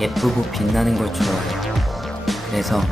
예쁘고 빛나는 걸 좋아해. 그래서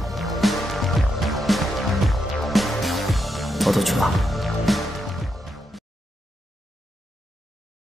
너도 좋아.